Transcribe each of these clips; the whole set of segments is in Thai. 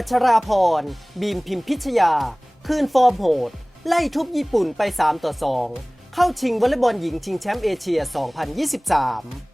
อัชราพร บีมพิมพิชยา คืนฟอร์มโหด ไล่ทุบญี่ปุ่นไป 3 ต่อ 2 เข้าชิงวอลเลย์บอลหญิงชิงแชมป์เอเชีย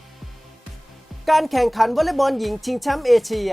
2023 การแข่งขันวอลเลย์บอลหญิงชิงแชมป์เอเชีย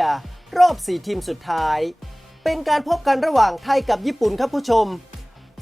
รอบ 4 ทีมสุดท้าย เป็นการพบกันระหว่างไทยกับญี่ปุ่นครับผู้ชม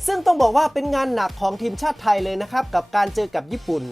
ซึ่งต้องบอกว่าเป็นงานหนักของทีมชาติไทยเลยนะครับ กับการเจอกับญี่ปุ่น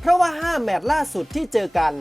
เพราะว่า 5 แมตช์ล่าสุดที่เจอกัน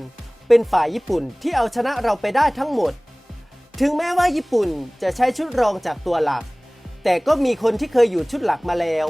เป็นฝ่ายญี่ปุ่นที่เอาชนะเราไปได้ทั้งหมด ถึงแม้ว่าญี่ปุ่นจะใช้ชุดรองจากตัวหลัก แต่ก็มีคนที่เคยอยู่ชุดหลักมาแล้ว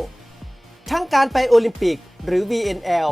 ทั้งการไปโอลิมปิกหรือ VNL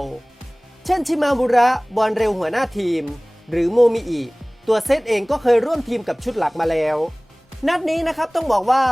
เช่นชิมาบุระบอลเร็วหัวหน้าทีม หรือโมมิอิตัวเซตเองก็เคยร่วมทีมกับชุดหลักมาแล้ว นัดนี้นะครับต้องบอกว่า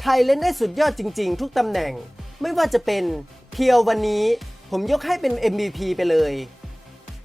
ไทยเล่นได้สุดยอดจริง ๆ ทุกตำแหน่ง ไม่ว่าจะเป็นเพียววันนี้ผมยกให้เป็น MVP ไปเลย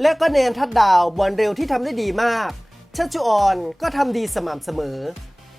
และก็แนนทัดดาวบอลเร็วที่ทำได้ดีมาก ชัชชุออนก็ทำดีสม่ำเสมอ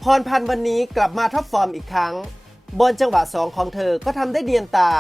พรพันธ์วันนี้กลับมาท็อปฟอร์มอีกครั้ง บอลจังหวะ 2 ของเธอก็ทำได้เนียนตา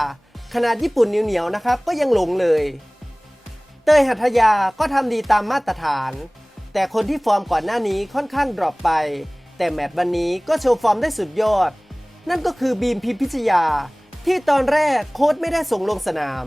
ขนาดญี่ปุ่นเหนียวๆนะครับ ก็ยังหลงเลย เตยหัทยาก็ทำดีตามมาตรฐาน แต่คนที่ฟอร์มก่อนหน้านี้ค่อนข้างดรอปไป แต่แมตช์วันนี้ก็โชว์ฟอร์มได้สุดยอด นั่นก็คือบีมพิมพิชยา ที่ตอนแรกโค้ชไม่ได้ส่งลงสนาม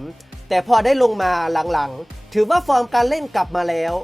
แต่พอได้ลงมาหลังๆ ถือว่าฟอร์มการเล่นกลับมาแล้ว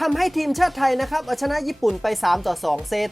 ทำให้ทีมชาติไทยนะครับเอาชนะญี่ปุ่นไป 3 ต่อ 2 เซต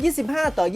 25 ต่อ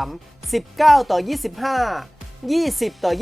23 19 ต่อ 25 20 ต่อ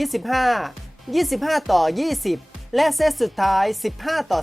25 25 ต่อ 20 และเซตสุดท้าย 15 ต่อ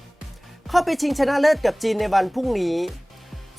11 เข้าไปชิงชนะเลิศกับจีนในวันพรุ่งนี้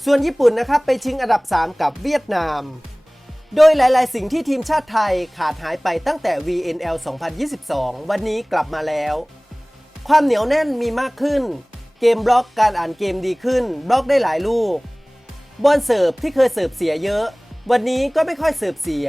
ส่วนญี่ปุ่นนะครับไปชิงอันดับ 3 กับเวียดนาม โดยหลาย ๆ สิ่งที่ทีมชาติไทยขาดหายไปตั้งแต่ VNL 2022 วันนี้กลับมาแล้ว ความเหนียวแน่นมีมากขึ้น เกมบล็อกการอ่านเกมดีขึ้น บล็อกได้หลายลูก บอลเสิร์ฟที่เคยเสิร์ฟเสียเยอะ วันนี้ก็ไม่ค่อยเสิร์ฟเสีย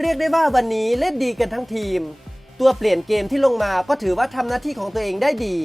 เรียกได้ว่าวันนี้เล่นดีกันทั้งทีม ตัวเปลี่ยนเกมที่ลงมาก็ถือว่าทำหน้าที่ของตัวเองได้ดี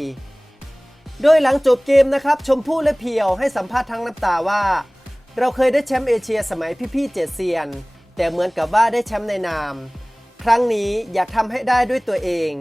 โดยหลังจบเกมนะครับ ชมพู่และเพียวให้สัมภาษณ์ทั้งน้ำตาว่า เราเคยได้แชมป์เอเชียสมัยพี่ๆเจ็ดเซียน แต่เหมือนกับว่าได้แชมป์ในนาม ครั้งนี้อยากทำให้ได้ด้วยตัวเอง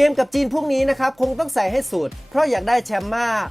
เกมกับจีนพรุ่งนี้นะครับคงต้องใส่ให้สุด เพราะอยากได้แชมป์มาก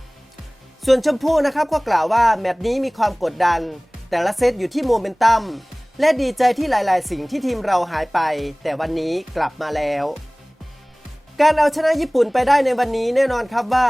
ส่วนชมพู่นะครับก็กล่าวว่าแมตช์นี้มีความกดดัน แต่ละเซตอยู่ที่โมเมนตัมและดีใจที่หลาย ๆ สิ่งที่ทีมเราหายไป แต่วันนี้กลับมาแล้ว การเอาชนะญี่ปุ่นไปได้ในวันนี้แน่นอนครับว่า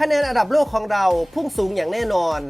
คะแนนอันดับโลกของเราพุ่งสูงอย่างแน่นอน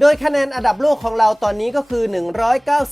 โดยคะแนนอันดับโลกของเราตอนนี้ก็คือ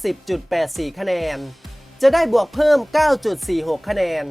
190.84 คะแนน จะได้บวกเพิ่ม 9.46 คะแนน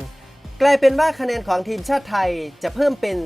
กลายเป็นว่าคะแนนของทีมชาติไทยจะเพิ่มเป็น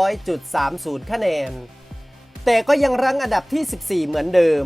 200.30 คะแนน แต่ก็ยังรั้งอันดับที่ 14 เหมือนเดิม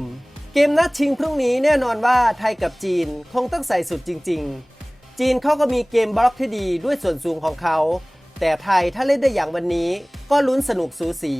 เกมนัดชิงพรุ่งนี้แน่นอนว่าไทยกับจีนคงต้องใส่สุดจริง ๆ จีนเขาก็มีเกมบล็อกที่ดีด้วยส่วนสูงของเขา แต่ไทยถ้าเล่นได้อย่างวันนี้ก็ลุ้นสนุกสูสี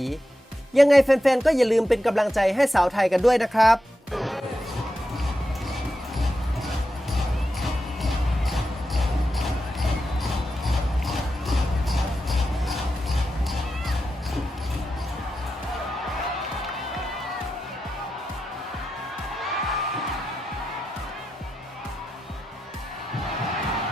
ยังไงแฟนๆ ก็อย่าลืมเป็นกำลังใจให้สาวไทยกันด้วยนะครับ